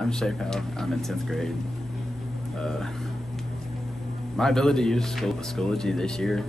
I'm Shay Powell. I'm in 10th grade. Uh, my ability to use school, Schoology this year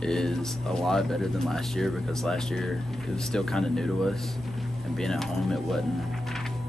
is a lot better than last year because last year it was still kind of new to us and being at home it wasn't,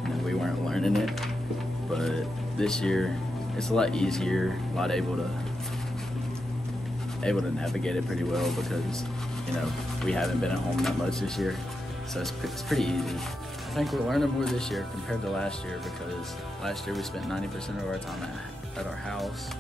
you know, we weren't learning it. But this year it's a lot easier, a lot able to able to navigate it pretty well because you know we haven't been at home that much this year, so it's, it's pretty easy. I think we're learning more this year compared to last year because last year we spent 90% of our time at, at our house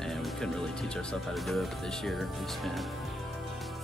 and we couldn't really teach ourselves how to do it. But this year we spent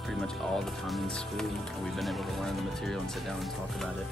pretty much all the time in school and we've been able to learn the material and sit down and talk about it.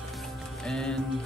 And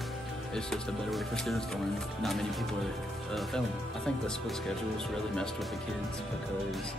it's just a better way for students to learn. Not many people are uh, failing. I think the split schedules really messed with the kids because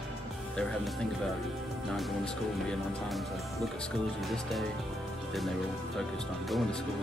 they were having to think about not going to school and being on time. It's like, look at Schoology this day, then they were focused on going to school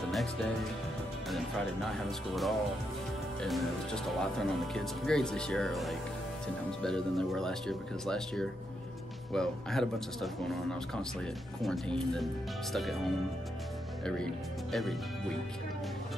the next day, and then Friday not having school at all. And it was just a lot thrown on the kids. The grades this year are like 10 times better than they were last year because last year, well, I had a bunch of stuff going on. I was constantly quarantined and stuck at home every every week,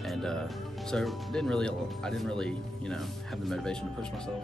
and uh, so didn't really I didn't really you know have the motivation to push myself.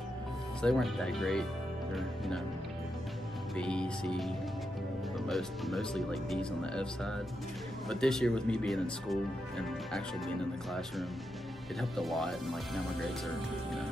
So they weren't that great. They're you know B, C, most mostly like D's on the F side. But this year with me being in school and actually being in the classroom, it helped a lot. And like now my grades are you know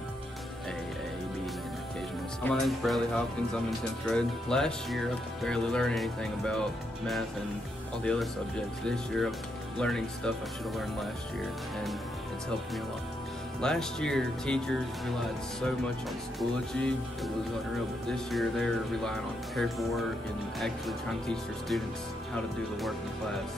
A, A, B, and occasional. C. My name's Bradley Hopkins. I'm in 10th grade. Last year, I barely learned anything about math and all the other subjects. This year, I'm learning stuff I should have learned last year, and it's helped me a lot. Last year, teachers relied so much on Schoology, it was unreal, but this year they're relying on paperwork and actually trying to teach their students how to do the work in class,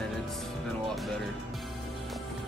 and it's been a lot better.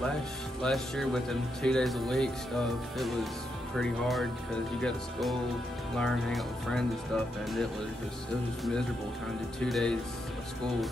Last, last year, with them two days a week stuff, it was pretty hard because you go to school, learn, hang out with friends and stuff, and it was just, it was just miserable trying to do two days of school,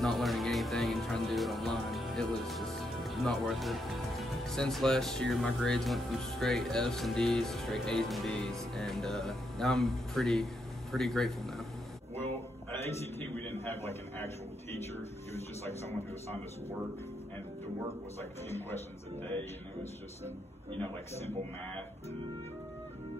not learning anything and trying to do it online. It was just not worth it. Since last year, my grades went from straight F's and D's to straight A's and B's, and uh, now I'm pretty, pretty grateful now. Well, at ACT, we didn't have like an actual teacher. It was just like someone who assigned us work, and the work was like 10 questions a day, and it was just, you know, like simple math, and,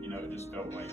you know, it just felt like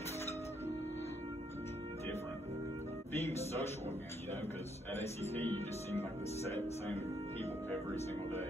different. Being social again, you know, because at ACT, you just seem like the same people every single day,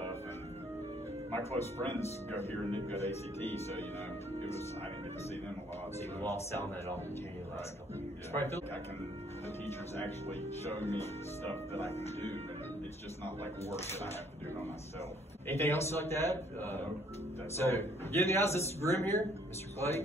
stuff, and my close friends go here and they've got ACT, so, you know, it was, I didn't get to see them a lot. So you've all sat on that opportunity the last Right. couple of years. Yeah. Probably feel- I can, the teachers actually show me stuff that I can do, and it's just not like work that I have to do by myself. Anything else you'd like to add? Uh, So, that's so, all. get in the house. This is Groom here, Mr. Clay.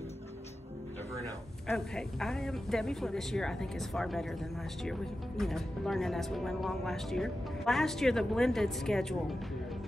Over and out. Okay, I am Debbie for this year. I think is far better than last year. We, you know, learning as we went along last year. Last year, the blended schedule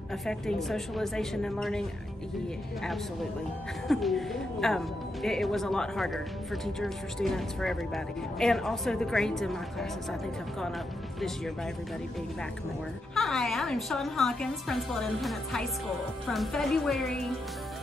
affecting socialization and learning, yeah, absolutely. um, it, it was a lot harder for teachers, for students, for everybody. And also the grades in my classes, I think, have gone up this year by everybody being back more. Hi, I'm Sean Hawkins, principal at Independence High School. From February,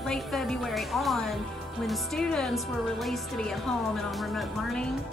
late February on, when students were released to be at home and on remote learning,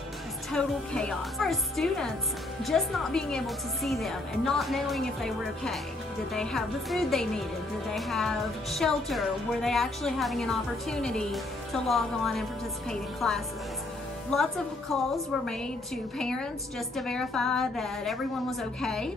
total chaos. For students, just not being able to see them and not knowing if they were okay. Did they have the food they needed? Did they have shelter? Were they actually having an opportunity to log on and participate in classes? Lots of calls were made to parents just to verify that everyone was okay.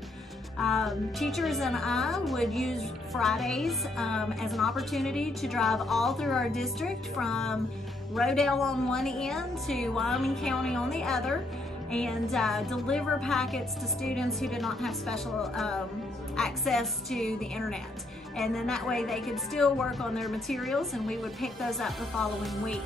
Um, teachers and I would use Fridays um, as an opportunity to drive all through our district from Rodale on one end to Wyoming County on the other and uh, deliver packets to students who did not have special um, access to the internet. And then that way they could still work on their materials and we would pick those up the following week.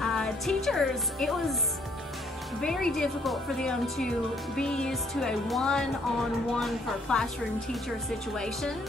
Uh, teachers, it was very difficult for them to be used to a one-on-one for classroom teacher situation.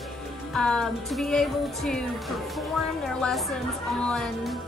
Um, to be able to perform their lessons on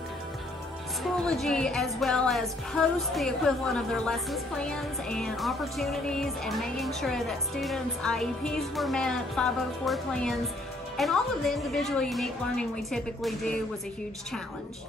Schoology as well as post the equivalent of their lessons plans and opportunities and making sure that students' IEPs were met, 504 plans, and all of the individual unique learning we typically do was a huge challenge.